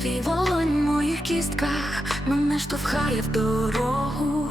Твій вогонь в моїх кістках мене штовхає в дорогу.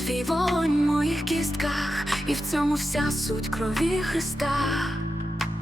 Твій вогонь в моїх кістках, і в цьому вся суть крові Христа.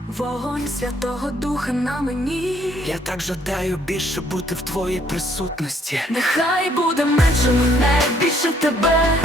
Вогонь Святого Духа на мені. Я так жадаю більше бути в твоїй присутності. Нехай буде менше мене, більше тебе,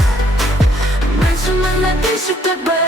менше мене, більше тебе,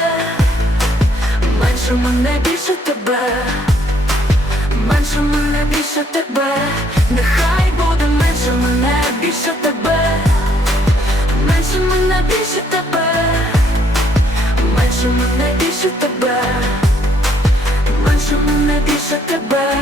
менше мене, більше тебе, менше мене, більше тебе, нехай буде менше мене, більше тебе, менше мене, більше тебе, менше мене, більше тебе, менше мене, більше тебе.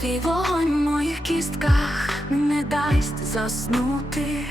Твій вогонь в моїх кістках не дасть заснути.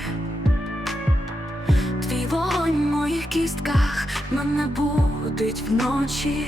Твій вогонь в моїх кістках мене будить вночі.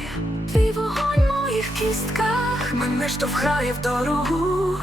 Твій вогонь моїх кістках мене штовхає в дорогу.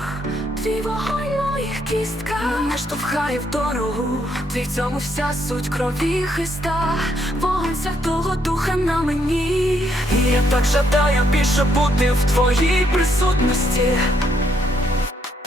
Твій вогонь моїх кістках мене штовхає в дорогу. Твій в цьому вся суть крові Христа, вогонь Святого Духа на мені. І я так жадаю більше бути в твоїй присутності.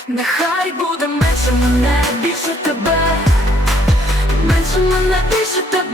Нехай буде менше мене, більше тебе, менше мене, більше тебе,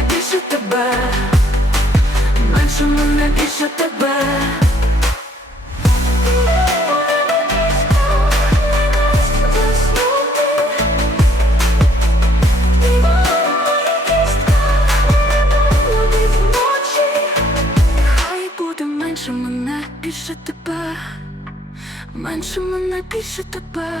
менше мене, більше тебе,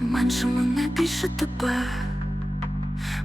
менше мене, більше тебе,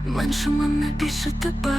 менше мене, більше тебе.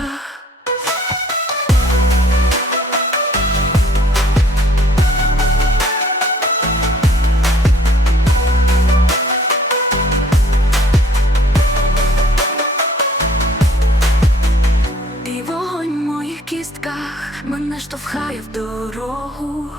Мене штовхає в дорогу.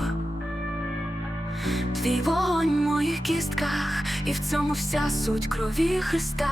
Твій вогонь в моїх кістках, і в цьому вся суть крові Христа.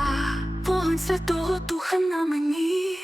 Вогонь Святого Духа на мені.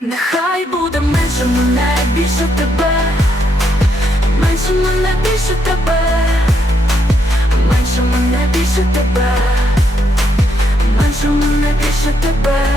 Нехай буде менше мене, більше тебе, менше мене, більше тебе, менше мене, більше тебе, менше мене, більше тебе.